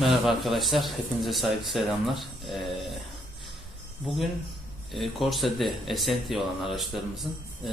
Merhaba arkadaşlar, hepinize saygı selamlar. Ee, bugün e, Corsa D, SNT olan araçlarımızın e,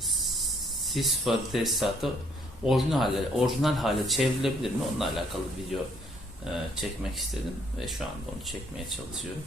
sis farı tesisatı orijinal hale, orijinal hale çevrilebilir mi? Onunla alakalı video e, çekmek istedim ve şu anda onu çekmeye çalışıyorum.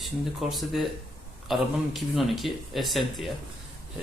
Şimdi Corsa D arabam 2012 SNT'ye. E,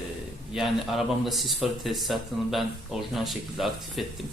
yani arabamda sis farı tesisatını ben orijinal şekilde aktif ettim.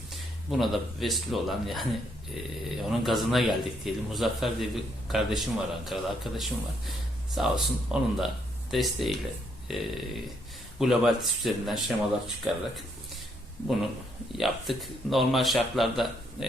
Buna da vesile olan yani e, onun gazına geldik diyelim. Muzaffer diye bir kardeşim var Ankara'da arkadaşım var. Sağ olsun onun da desteğiyle e, global tip üzerinden şemalar çıkararak bunu yaptık. Normal şartlarda e,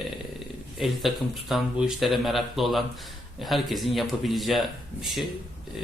eli takım tutan bu işlere meraklı olan herkesin yapabileceği bir şey. E,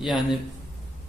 yani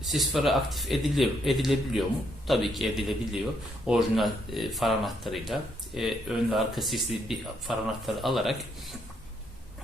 sis farı aktif ediliyor, edilebiliyor mu? Tabii ki edilebiliyor. Orijinal e, far anahtarıyla e, ön ve arka sisli bir far anahtarı alarak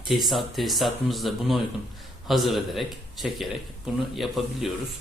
tesisat tesisatımızda buna uygun hazır ederek, çekerek bunu yapabiliyoruz.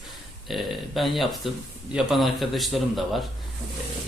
E, ben yaptım. Yapan arkadaşlarım da var.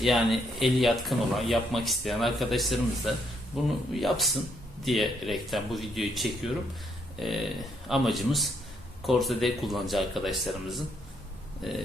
E, yani eli yatkın olan, yapmak isteyen arkadaşlarımız da bunu yapsın diyerekten bu videoyu çekiyorum. E, amacımız Corsa D kullanıcı arkadaşlarımızın e,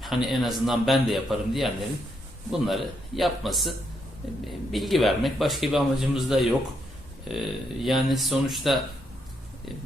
hani en azından ben de yaparım diyenlerin bunları yapması e, bilgi vermek başka bir amacımız da yok. E, yani sonuçta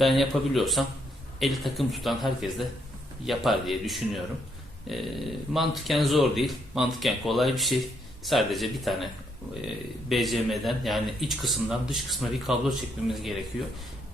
ben yapabiliyorsam eli takım tutan herkes de yapar diye düşünüyorum. Mantıken zor değil. Mantıken kolay bir şey. Sadece bir tane BCM'den yani iç kısımdan dış kısma bir kablo çekmemiz gerekiyor.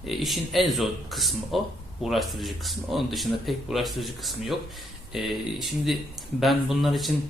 E, işin en zor kısmı o. Uğraştırıcı kısmı. Onun dışında pek uğraştırıcı kısmı yok. E, şimdi ben bunlar için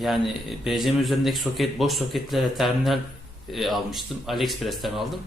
yani BCM üzerindeki soket boş soketlere terminal e, almıştım. AliExpress'ten aldım.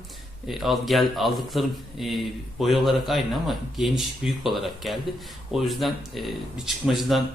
E, al gel aldıklarım e, boy olarak aynı ama geniş büyük olarak geldi. O yüzden e, bir çıkmacıdan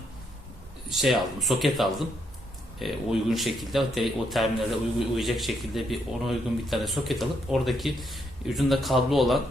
şey aldım, soket aldım. E, uygun şekilde o, te, o terminale uygu, uyacak şekilde bir ona uygun bir tane soket alıp oradaki ucunda kablo olan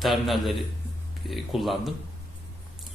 terminalleri e, kullandım.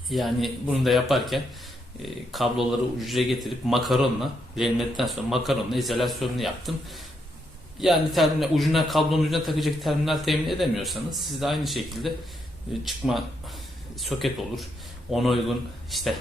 Yani bunu da yaparken e, kabloları ucuya getirip makaronla laminatten sonra makaronla izolasyonunu yaptım. Yani terminal ucuna kablonun ucuna takacak terminal temin edemiyorsanız siz de aynı şekilde e, çıkma soket olur. Ona uygun işte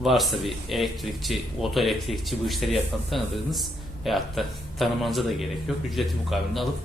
varsa bir elektrikçi, oto elektrikçi bu işleri yapan tanıdığınız veyahut da tanımanıza da gerek yok. Ücreti mukabilinde alıp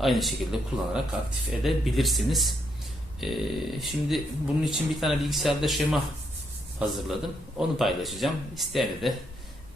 aynı şekilde kullanarak aktif edebilirsiniz. Ee, şimdi bunun için bir tane bilgisayarda şema hazırladım. Onu paylaşacağım. İsteyene de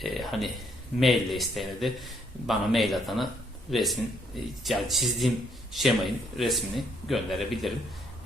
e, hani mail ile isteyene de bana mail atana resmin e, yani çizdiğim şemayın resmini gönderebilirim.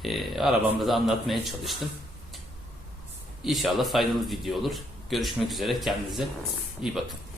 E, arabamda da anlatmaya çalıştım. İnşallah faydalı video olur. Görüşmek üzere. Kendinize iyi bakın.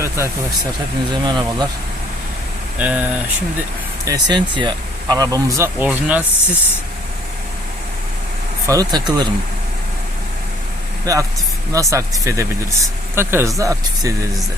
Evet arkadaşlar hepinize merhabalar. Ee, şimdi Essentia arabamıza orijinal sis farı takılır mı? Ve aktif nasıl aktif edebiliriz? Takarız da aktif ederiz de.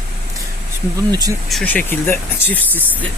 Şimdi bunun için şu şekilde çift sisli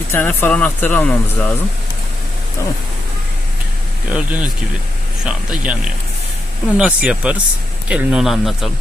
bir tane far anahtarı almamız lazım. Tamam. Gördüğünüz gibi şu anda yanıyor. Bunu nasıl yaparız? Gelin onu anlatalım.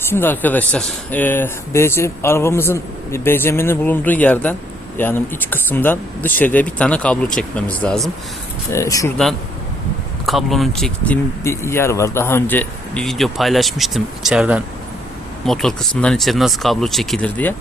Şimdi arkadaşlar e, BC, arabamızın BCM'nin bulunduğu yerden yani iç kısımdan dışarıya bir tane kablo çekmemiz lazım. E, şuradan kablonun çektiğim bir yer var. Daha önce bir video paylaşmıştım içeriden motor kısmından içeri nasıl kablo çekilir diye.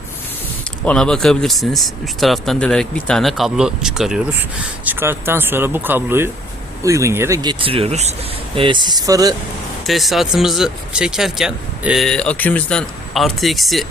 Ona bakabilirsiniz. Üst taraftan delerek bir tane kablo çıkarıyoruz. Çıkarttıktan sonra bu kabloyu uygun yere getiriyoruz. E, sis farı tesisatımızı çekerken e, akümüzden artı eksi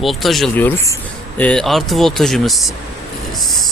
voltaj alıyoruz. E, artı voltajımız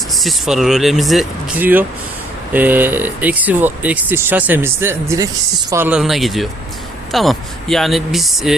sis farı rölemize giriyor. E, eksi eksi şasemizde direkt sis farlarına gidiyor. Tamam. Yani biz e,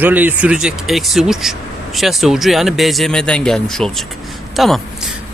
röleyi sürecek eksi uç şase ucu yani BCM'den gelmiş olacak. Tamam.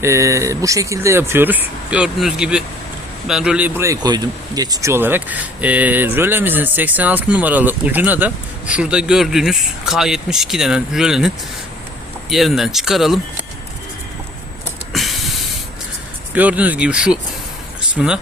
E, bu şekilde yapıyoruz. Gördüğünüz gibi ben röleyi buraya koydum geçici olarak. E, rölemizin 86 numaralı ucuna da şurada gördüğünüz K72 denen rölenin yerinden çıkaralım. Gördüğünüz gibi şu kısmına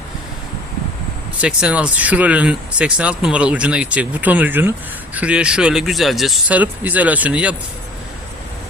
86 şu rölenin 86 numaralı ucuna gidecek buton ucunu şuraya şöyle güzelce sarıp izolasyonu yap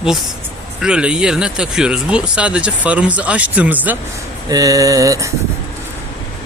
bu röleyi yerine takıyoruz. Bu sadece farımızı açtığımızda eee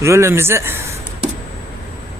rölemize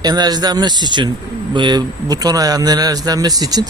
enerjilenmesi için e, buton ayağının enerjilenmesi için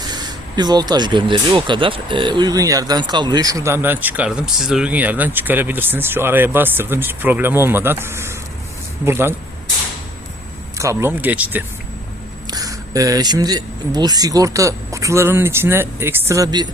bir voltaj gönderiyor o kadar. E, uygun yerden kabloyu şuradan ben çıkardım. Siz de uygun yerden çıkarabilirsiniz. Şu araya bastırdım hiç problem olmadan. Buradan kablom geçti. E, şimdi bu sigorta kutularının içine ekstra bir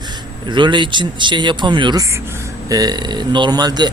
röle için şey yapamıyoruz. E, normalde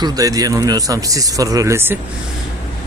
şuradaydı yanılmıyorsam sis farı rölesi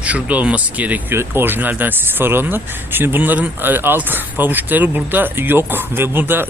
şurada olması gerekiyor orijinalden sis farı olanlar. Şimdi bunların e, alt pabuçları burada yok ve burada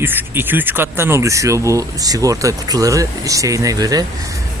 2-3 kattan oluşuyor bu sigorta kutuları şeyine göre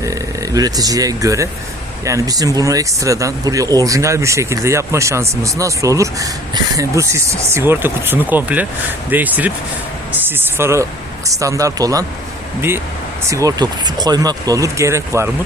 e, üreticiye göre. Yani bizim bunu ekstradan buraya orijinal bir şekilde yapma şansımız nasıl olur? bu sis, sigorta kutusunu komple değiştirip sis farı standart olan bir sigorta kutusu koymakla olur. Gerek var mı?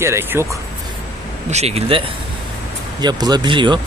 Gerek yok bu şekilde yapılabiliyor.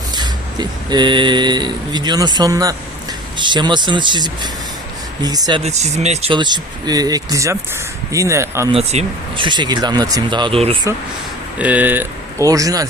Ee, videonun sonuna şemasını çizip bilgisayarda çizmeye çalışıp e, ekleyeceğim. Yine anlatayım. Şu şekilde anlatayım daha doğrusu. Ee, orijinal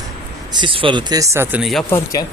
sis farı tesisatını yaparken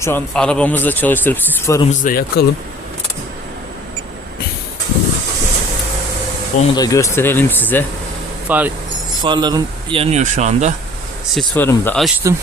şu an arabamızla çalıştırıp sis farımızı da yakalım. Onu da gösterelim size. Far, farlarım yanıyor şu anda. Sis farımı da açtım.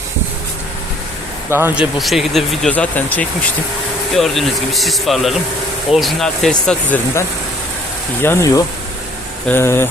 Daha önce bu şekilde bir video zaten çekmiştim. Gördüğünüz gibi sis farlarım orijinal tesisat üzerinden yanıyor. Ee,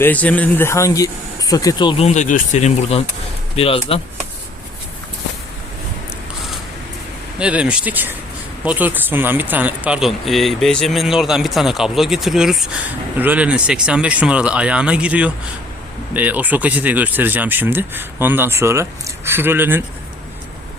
BCM'nin de hangi soket olduğunu da göstereyim buradan birazdan. Ne demiştik? Motor kısmından bir tane pardon e, BCM'nin oradan bir tane kablo getiriyoruz. Rölenin 85 numaralı ayağına giriyor. E, o soketi de göstereceğim şimdi. Ondan sonra şu rölenin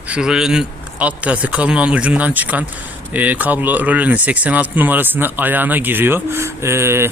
şu rölenin alt tarafı kalın olan ucundan çıkan e, kablo rölenin 86 numarasını ayağına giriyor. E,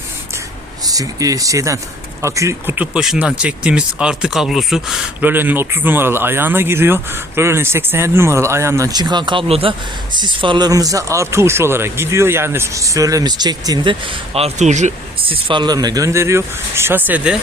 si- e, şeyden akü kutup başından çektiğimiz artı kablosu rölenin 30 numaralı ayağına giriyor. Rölenin 87 numaralı ayağından çıkan kablo da sis farlarımıza artı uç olarak gidiyor. Yani rölemiz çektiğinde artı ucu sis farlarına gönderiyor. Şasede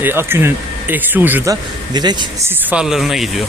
e, akünün eksi ucu da direkt sis farlarına gidiyor.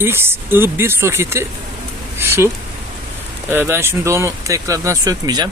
XI1 soketi şu. Ee, ben şimdi onu tekrardan sökmeyeceğim.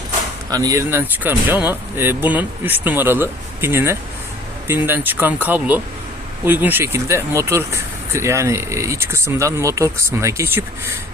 Hani yerinden çıkarmayacağım ama e, bunun 3 numaralı pinine pininden çıkan kablo uygun şekilde motor yani e, iç kısımdan motor kısmına geçip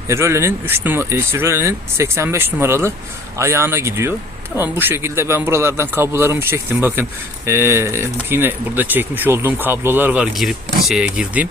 e, rölenin 3 numara rölenin 85 numaralı ayağına gidiyor. Tamam bu şekilde ben buralardan kablolarımı çektim. Bakın e, yine burada çekmiş olduğum kablolar var girip şeye girdiğim.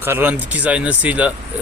Kararan dikiz aynasıyla e,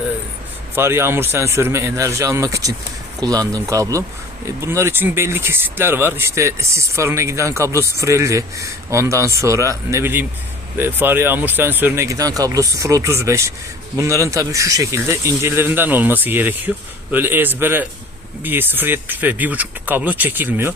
far yağmur sensörüme enerji almak için kullandığım kablom. E, bunlar için belli kesitler var. İşte sis farına giden kablo 050. Ondan sonra ne bileyim e, far yağmur sensörüne giden kablo 035. Bunların tabii şu şekilde incelerinden olması gerekiyor. Öyle ezbere bir 0.75 bir buçukluk kablo çekilmiyor.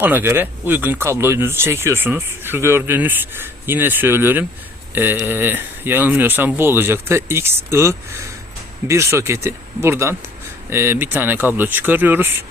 Ona göre uygun kablonuzu çekiyorsunuz. Şu gördüğünüz yine söylüyorum ee, yanılmıyorsam bu olacaktı. XI bir soketi buradan bir tane kablo çıkarıyoruz.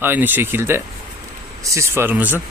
Aynı şekilde sis farımızın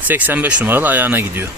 85 numaralı ayağına gidiyor.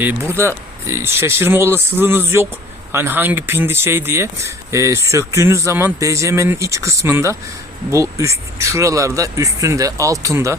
E, burada e, şaşırma olasılığınız yok. Hani hangi pindi şey diye e, söktüğünüz zaman BCM'nin iç kısmında bu üst şuralarda üstünde altında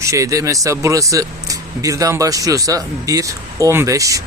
şeyde mesela burası birden başlıyorsa 1 15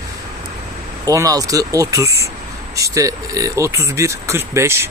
16 30 işte e, 31 45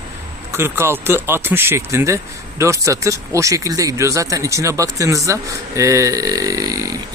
46 60 şeklinde 4 satır o şekilde gidiyor. Zaten içine baktığınızda e,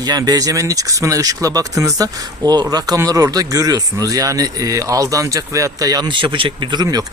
yani BCM'nin iç kısmına ışıkla baktığınızda o rakamları orada görüyorsunuz. Yani e, aldanacak veyahut da yanlış yapacak bir durum yok.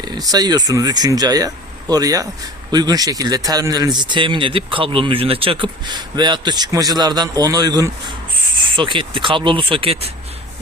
E, sayıyorsunuz 3. aya oraya uygun şekilde terminalinizi temin edip kablonun ucuna çakıp veyahut da çıkmacılardan ona uygun soketli kablolu soket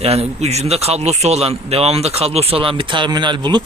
yani ucunda kablosu olan, devamında kablosu olan bir terminal bulup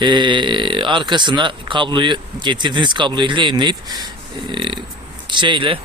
e, arkasına kabloyu getirdiğiniz kabloyu lehimleyip e, şeyle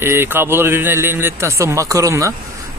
e, kabloları birbirine lehimledikten sonra makaronla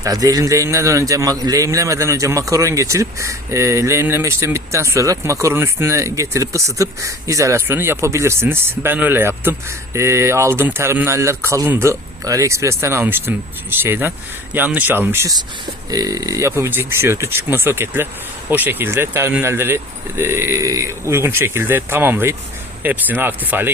ya lehim, lehimlemeden önce lehimlemeden önce makaron geçirip e, lehimleme işlemi bittikten sonra makaronun üstüne getirip ısıtıp izolasyonu yapabilirsiniz. Ben öyle yaptım. E, aldığım terminaller kalındı. AliExpress'ten almıştım şeyden. Yanlış almışız. E, yapabilecek bir şey yoktu. Çıkma soketle o şekilde terminalleri e, uygun şekilde tamamlayıp hepsini aktif hale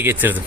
getirdim.